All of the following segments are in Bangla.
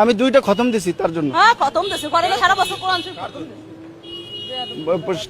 আমি দুইটা খতম দিছি তার জন্য। হ্যাঁ খতম না সারা বছর কোরআন শরীফ খতম দেছে।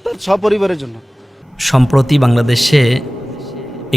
তার সপরিবারের জন্য। সম্প্রতি বাংলাদেশে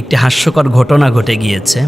একটি হাস্যকর ঘটনা ঘটে গিয়েছে।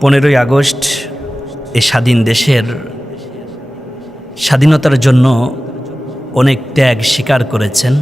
পনেরোই আগস্ট এই স্বাধীন দেশের স্বাধীনতার জন্য অনেক ত্যাগ স্বীকার করেছেন।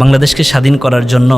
বাংলাদেশকে স্বাধীন করার জন্য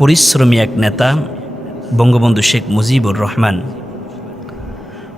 পরিশ্রমী এক নেতা বঙ্গবন্ধু শেখ মুজিবুর রহমান।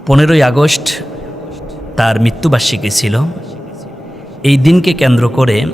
পনেরোই আগস্ট তার মৃত্যুবার্ষিকী ছিল। এই দিনকে কেন্দ্র করে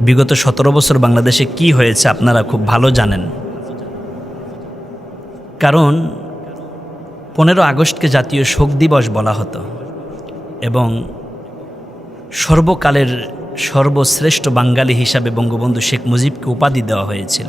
বিগত সতেরো বছর বাংলাদেশে কি হয়েছে আপনারা খুব ভালো জানেন। কারণ পনেরো আগস্টকে জাতীয় শোক দিবস বলা হতো এবং সর্বকালের সর্বশ্রেষ্ঠ বাঙালি হিসাবে বঙ্গবন্ধু শেখ মুজিবকে উপাধি দেওয়া হয়েছিল।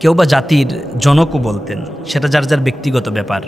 কেউ বা জাতির জনকও বলতেন, সেটা যার যার ব্যক্তিগত ব্যাপার।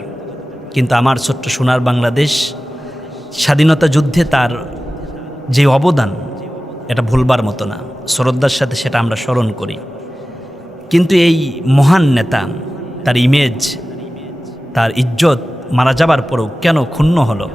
কিন্তু আমার ছোট্ট সোনার বাংলাদেশ, স্বাধীনতা যুদ্ধে তার যে অবদান, এটা ভুলবার মতো না। শ্রদ্ধার সাথে সেটা আমরা স্মরণ করি। কিন্তু এই মহান নেতা, তার ইমেজ তার ইজ্জত মারা যাবার পরেও কেন ক্ষুণ্ণ হলো?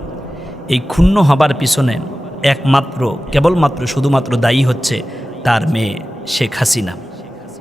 এই ক্ষুণ্ণ হবার পিছনে একমাত্র, কেবলমাত্র, শুধুমাত্র দায়ী হচ্ছে তার মেয়ে শেখ হাসিনা।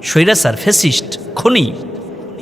স্বৈরাচার ফেসিস্ট খনি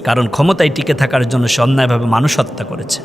কারণ ক্ষমতায় টিকে থাকার জন্য সে অন্যায়ভাবে মানুষ হত্যা করেছে।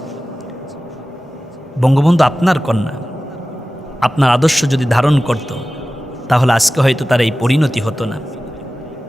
বঙ্গবন্ধু আপনার কন্যা। আপনার আদর্শ যদি ধারণ করত, তাহলে আজকে হয়তো তার এই পরিণতি হতো না।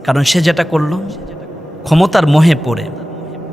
কারণ সে যেটা করল, ক্ষমতার মোহে পড়ে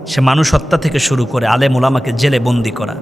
সে মানুষ হত্যা থেকে শুরু করে আলে মোলামাকে জেলে বন্দি করা,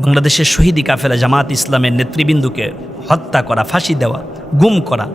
বাংলাদেশের শহীদি কাফেলা জামাত ইসলামের নেতৃবৃন্দুকে হত্যা করা, ফাঁসি দেওয়া, গুম করা,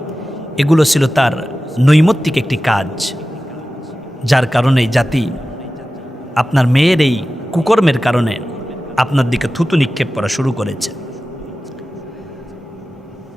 এগুলো ছিল তার নৈমত্তিক একটি কাজ। যার কারণে জাতি আপনার মেয়ের এই কুকর্মের কারণে আপনার দিকে থুতু নিক্ষেপ করা শুরু করেছে।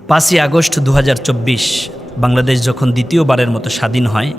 পাঁচই আগস্ট দু হাজার চব্বিশ, বাংলাদেশ যখন দ্বিতীয়বারের মতো স্বাধীন হয়,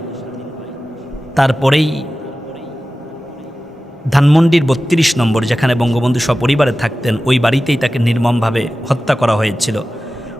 তারপরেই ধানমন্ডির বত্রিশ নম্বর, যেখানে বঙ্গবন্ধু সপরিবারে থাকতেন, ওই বাড়িতেই তাকে নির্মমভাবে হত্যা করা হয়েছিল।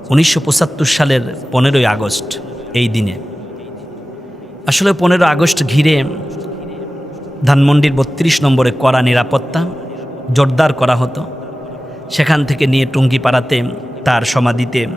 উনিশশো পঁচাত্তর সালের পনেরোই আগস্ট, এই দিনে। আসলে পনেরো আগস্ট ঘিরে ধানমন্ডির বত্রিশ নম্বরে কড়া নিরাপত্তা জোরদার করা হতো। সেখান থেকে নিয়ে টুঙ্গিপাড়াতে তার সমাধিতে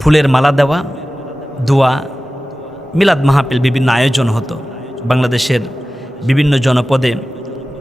ফুলের মালা দেওয়া, দোয়া, মিলাদ মাহাপিল বিভিন্ন আয়োজন হতো। বাংলাদেশের বিভিন্ন জনপদে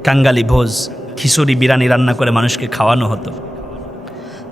কাঙ্গালি ভোজ, খিচুড়ি বিরানি রান্না করে মানুষকে খাওয়ানো হতো।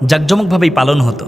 জাঁকজমকভাবেই পালন হতো।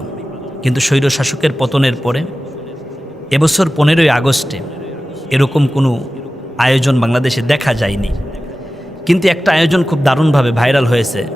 কিন্তু স্বৈর শাসকের পতনের পরে এবছর পনেরোই আগস্টে এরকম কোনো আয়োজন বাংলাদেশে দেখা যায়নি। কিন্তু একটা আয়োজন খুব দারুণভাবে ভাইরাল হয়েছে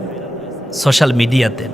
সোশ্যাল মিডিয়াতে।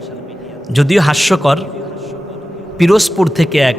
যদিও হাস্যকর, পিরোজপুর থেকে এক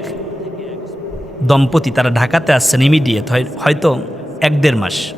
দম্পতি তারা ঢাকাতে আসছেন ইমিডিয়েট হয়তো এক দেড় মাস।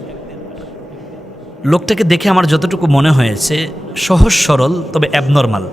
লোকটাকে দেখে আমার যতটুকু মনে হয়েছে, সহজ সরল, তবে অ্যাবনর্মাল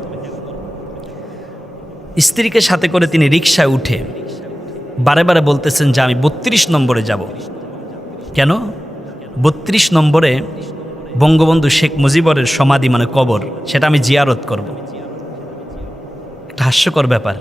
স্ত্রীকে সাথে করে তিনি রিক্সায় উঠে বারে বারে বলতেছেন যে আমি বত্রিশ নম্বরে যাব। কেন? বত্রিশ নম্বরে বঙ্গবন্ধু শেখ মুজিবরের সমাধি মানে কবর, সেটা আমি জিয়ারত করব। একটা হাস্যকর ব্যাপার,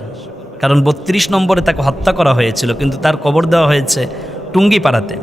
কারণ বত্রিশ নম্বরে তাকে হত্যা করা হয়েছিল, কিন্তু তার কবর দেওয়া হয়েছে টুঙ্গিপাড়াতে।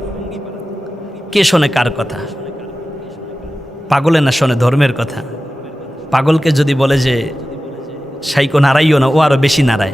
কে শোনে কার কথা? পাগলে না শোনে ধর্মের কথা? পাগলকে যদি বলে যে, সাইকো নাড়াইও না ও আরও বেশি নাড়ায়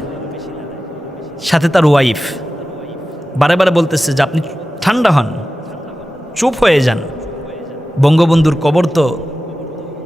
সাথে তার ওয়াইফ বারে বারে বলতেছে যে, আপনি ঠান্ডা হন, চুপ হয়ে যান। বঙ্গবন্ধুর কবর তো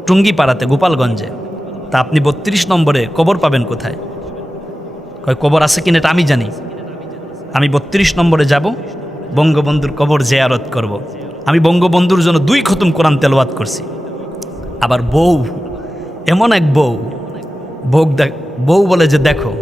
টুঙ্গিপাড়াতে, গোপালগঞ্জে। তা আপনি বত্রিশ নম্বরে কবর পাবেন কোথায়? কয়, কবর আছে কিনা এটা আমি জানি। আমি বত্রিশ নম্বরে যাব, বঙ্গবন্ধুর কবর জেয়ারত করব। আমি বঙ্গবন্ধুর জন্য দুই খতম কোরআন তেলওয়াত করছি। আবার বউ, এমন এক বউ বউ বউ বলে যে, দেখো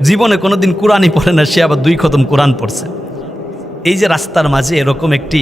জীবনে কোনোদিন কোরআনই পড়ে না, সে আবার দুই খতম কোরআন পড়ছে। এই যে রাস্তার মাঝে এরকম একটি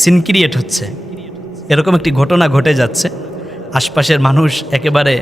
সিন ক্রিয়েট হচ্ছে, এরকম একটি ঘটনা ঘটে যাচ্ছে, আশপাশের মানুষ একেবারে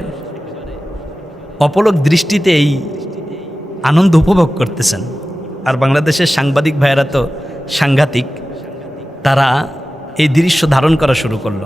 অপলক দৃষ্টিতে এই আনন্দ উপভোগ করতেছেন। আর বাংলাদেশের সাংবাদিক ভাইয়েরা তো সাংঘাতিক, তারা এই দৃশ্য ধারণ করা শুরু করল।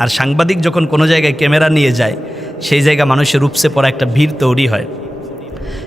আর সাংবাদিক যখন কোনো জায়গায় ক্যামেরা নিয়ে যায়, সেই জায়গা মানুষের উপসে পড়া একটা ভিড় তৈরি হয়।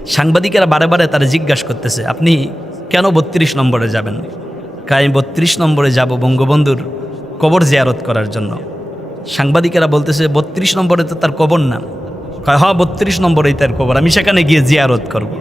সাংবাদিকেরা বারে বারে তারা জিজ্ঞাসা করতেছে, আপনি কেন বত্রিশ নম্বরে যাবেন? কাই বত্রিশ নম্বরে যাব বঙ্গবন্ধুর কবর জিয়ারত করার জন্য। সাংবাদিকেরা বলতেছে, বত্রিশ নম্বরে তো তার কবর না। কয় হ্যাঁ বত্রিশ নম্বরেই তার কবর, আমি সেখানে গিয়ে জিয়ারত করব।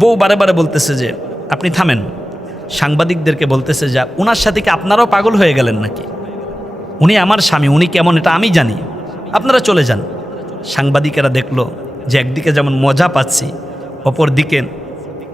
বউ বারে বারে বলতেছে যে, আপনি থামেন। সাংবাদিকদেরকে বলতেছে যা ওনার সাথে কি আপনারাও পাগল হয়ে গেলেন নাকি? উনি আমার স্বামী, উনি কেমন এটা আমি জানি। আপনারা চলে যান। সাংবাদিকেরা দেখল যে, একদিকে যেমন মজা পাচ্ছি অপর দিকে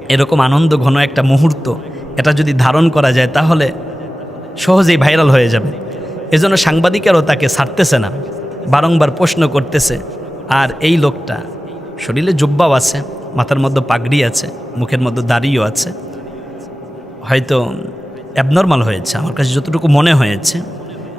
এরকম আনন্দ ঘন একটা মুহূর্ত এটা যদি ধারণ করা যায় তাহলে সহজেই ভাইরাল হয়ে যাবে। এজন্য সাংবাদিকেরও তাকে ছাড়তেছে না, বারংবার প্রশ্ন করতেছে, আর এই লোকটা শরীরে জুব্বাও আছে, মাথার মধ্যে পাগড়ি আছে, মুখের মধ্যে দাড়িও আছে। হয়তো অ্যাবনর্মাল হয়েছে, আমার কাছে যতটুকু মনে হয়েছে,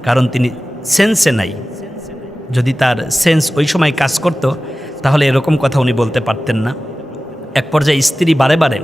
কারণ তিনি সেন্সে নাই। যদি তার সেন্স ওই সময় কাজ করত, তাহলে এরকম কথা উনি বলতে পারতেন না। এক পর্যায়ে স্ত্রী বারে বারে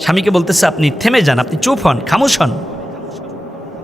স্বামীকে বলতেছে, আপনি থেমে যান, আপনি চুপ হন, খামোশ হন।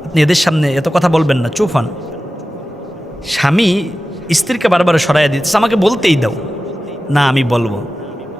আপনি এদের সামনে এত কথা বলবেন না, চুপ হন। স্বামী স্ত্রীকে বারবার সরাইয়া দিতেছে, আমাকে বলতেই দাও। না, আমি বলব।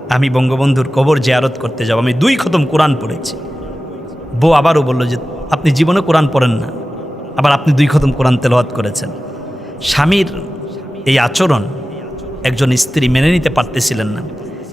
আমি বঙ্গবন্ধুর কবর জিয়ারত করতে যাব। আমি দুই খতম কোরআন পড়েছি। বউ আবারও বলল যে, আপনি জীবনে কোরআন পড়েন না, আবার আপনি দুই খতম কোরআন তেলাওয়াত করেছেন। স্বামীর এই আচরণ একজন স্ত্রী মেনে নিতে পারতেছিলেন না।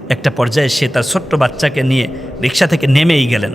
একটা পর্যায়ে সে তার ছোট্ট বাচ্চাকে নিয়ে রিক্সা থেকে নেমেই গেলেন।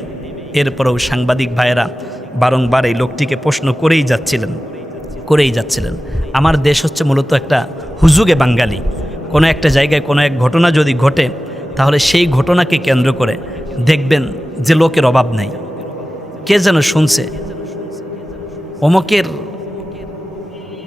এরপরেও সাংবাদিক ভাইয়েরা বারংবার এই লোকটিকে প্রশ্ন করেই যাচ্ছিলেন করেই যাচ্ছিলেন। আমার দেশ হচ্ছে মূলত একটা হুজুগে বাঙালি। কোনো একটা জায়গায় কোনো এক ঘটনা যদি ঘটে, তাহলে সেই ঘটনাকে কেন্দ্র করে দেখবেন যে লোকের অভাব নেই। কে যেন শুনছে, অমকের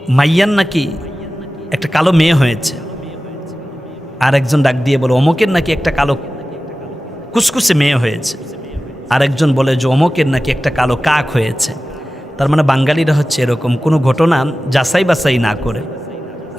মাইয়ান নাকি একটা কালো মেয়ে হয়েছে। আর একজন ডাক দিয়ে বলে, অমকের নাকি একটা কালো কুসকুসে মেয়ে হয়েছে। আর একজন বলে যে, অমকের নাকি একটা কালো কাক হয়েছে। তার মানে বাঙালিরা হচ্ছে এরকম, কোনো ঘটনা যাচাই বাছাই না করে।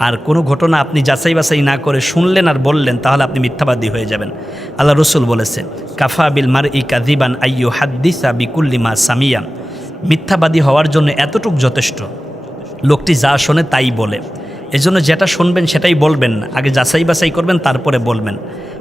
আর কোনো ঘটনা আপনি যাচাই বাছাই না করে শুনলেন আর বললেন, তাহলে আপনি মিথ্যাবাদী হয়ে যাবেন। আল্লাহ রসুল বলেছে, কাফা বিল মার ই কাদিবান আইয়ু হাদ্দিসা বিকুল্লিমা সামিয়ান। মিথ্যাবাদী হওয়ার জন্য এতটুক যথেষ্ট। লোকটি যা শোনে তাই বলে। এজন্য যেটা শুনবেন সেটাই বলবেন। আগে যাচাই বাছাই করবেন, তারপরে বলবেন।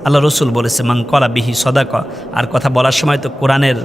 আল্লাহ রসুল বলেছে মাং করা বিহি সদাক। আর কথা বলার সময় তো কোরআনের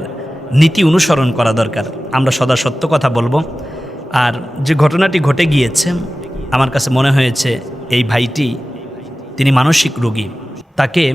নীতি অনুসরণ করা দরকার। আমরা সদা সত্য কথা বলব। আর যে ঘটনাটি ঘটে গিয়েছে, আমার কাছে মনে হয়েছে, এই ভাইটি, তিনি মানসিক রোগী। তাকে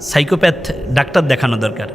সাইকোপ্যাথ ডাক্তার দেখানো দরকার।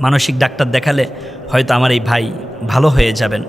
মানসিক ডাক্তার দেখালে হয়তো আমার এই ভাই ভালো হয়ে যাবেন।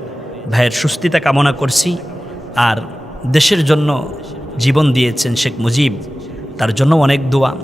ভাইয়ের সুস্থিতা কামনা করছি। আর দেশের জন্য জীবন দিয়েছেন শেখ মুজিব। তার জন্য অনেক দোয়া।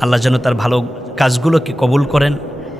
আল্লাহ যেন তার ভালো কাজগুলোকে কবুল করেন,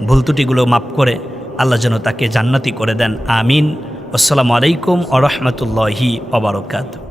ভুল ত্রুটিগুলো মাফ করে আল্লাহ যেন তাকে জান্নাতি করে দেন। আমিন। আসসালামু আলাইকুম আ রহমতুল্লাহি অবরকাত